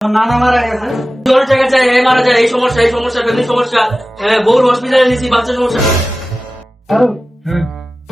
আমার নানা মারা গেছে। জোরে টাকা চাই এ মারা যায় এই সমস্যা এই সমস্যা ফ্যামিলি সমস্যা। হ্যাঁ বউর হসপিটালে নিছি বাচ্চা সমস্যা।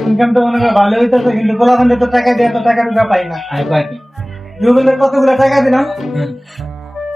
ইনকাম তো মনে ভালো হইতেছে কিন্তু গোলাপান্ডে তো টাকা দিয়ে তো টাকা টুকা পাই না। জুবেলের কতগুলো টাকা দিলাম?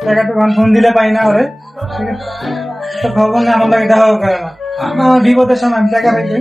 টাকা টুকান ফোন দিলে পাই না ওরে। ঠিক আছে? তো খবর আমার লাগে করে না। আমার বিপদের সময় আমি টাকা পাইছি।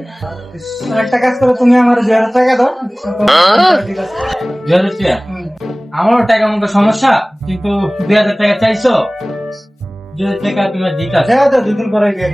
একটা কাজ করো তুমি আমার দুই হাজার টাকা দাও। দুই হাজার টাকা। আমারও টাকা মতো সমস্যা কিন্তু দুই হাজার টাকা চাইছো? দুই হাজার টাকা তোমার দিতে আছে দেওয়া দাও দুদিন পরে গিয়ে।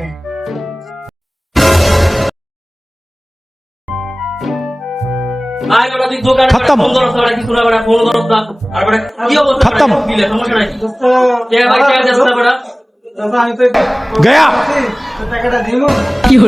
কি তো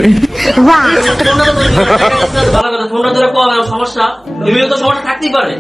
তো তো সমস্যা থাকতেই পারে।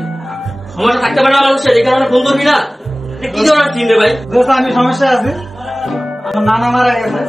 সমস্যা থাকতে পারে না মানুষের এই কারণে ফোন ধরবি না। কি ধরনের চিনবে ভাই? আমি সমস্যা আছে। আমার নানা মারা গেছে।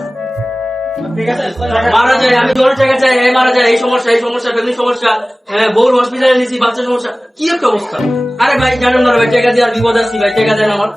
মারা যায় আমি জোরে টাকা চাই হ্যাঁ মারা যায় এই সমস্যা এই সমস্যা ফ্যামিলি সমস্যা। হ্যাঁ বউর হসপিটালে নিয়েছি বাচ্চা সমস্যা। কি একটা অবস্থা? আরে ভাই জানেন না ভাই জায়গা দিয়ে আর বিপদ আসছি ভাই জায়গা দেন আমার।